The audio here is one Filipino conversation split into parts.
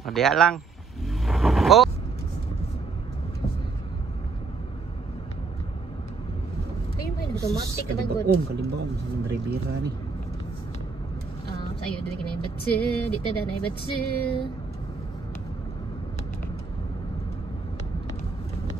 O diya lang. Oh. Ayun ba, automatic ka Kalimbaong, tagod. kalimbaong sa mga drivera ni. Ah, sayo dili ka na ibatse, di ta na ibatse.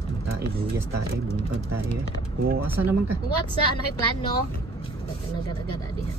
Ang tae, luyas tae, bungkag tae. eh. Oo, asa naman ka? What's sa ano kay plano? Ba't nagara-gara diha?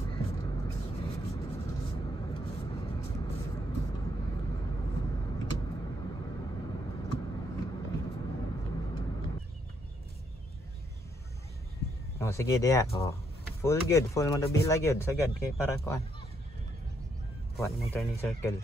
Oh, sige diya. Oh. Full good, full manubila gyud. Sagad kay para kuan. Kuan mo turning circle.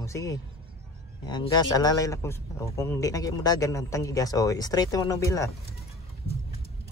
Oh, sige. Ang gas, alalay lang kung, oh, kung di na kayo mudagan ng tangi gas, oh, straight mo ng bila.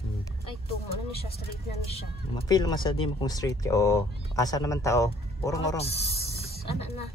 Hmm. Ay, tumo na ni siya, straight na ni siya. Ma-feel masad mo kung straight ka. Oh, asa naman tao. Urong-urong. Ops, Ana na.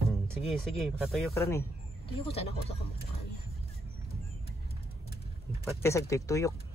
Hmm. Sige, sige, makatuyo ka rin eh. Tuyo ko sana ko sa kamukha niya. Pati sa tuyok-tuyok.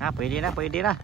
Ha, pwede na, pwede na.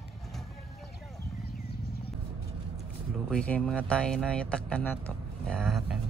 Luoy kay mga tayo na yataktan na to. Yakan.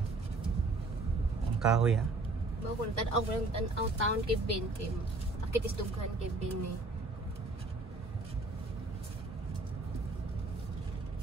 Ang kahoy ha. Ko tan-aw ko lang tan-aw town kay Ben kay akit istughan kay Ben eh.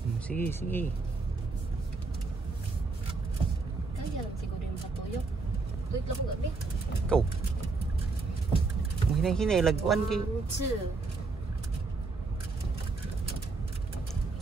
Hmm, sige, sige. Kaya lang siguro yung patuyok. Tuyok lang ko gabi. Ikaw. Hinay-hinay, lagwan kay One, two.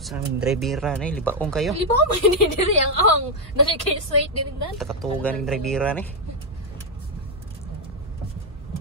Sa aming drivera na eh. Libaong kayo. Hindi ba ko may diri ang ang nakikiswait din dan. Takatugan ng drivera ni.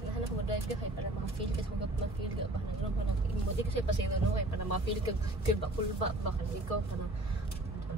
Lahan ako drive ka kay para ma-feel kasi kung ma-feel ka ba nagron pa nang imodi kasi pasero no kay para ma-feel ka kulba kulba ba kan ikaw kana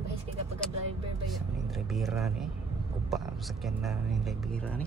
bahis kay kapag driver ba Sa yun. aming drivera ni. Upa, sakyan na ng drivera ni.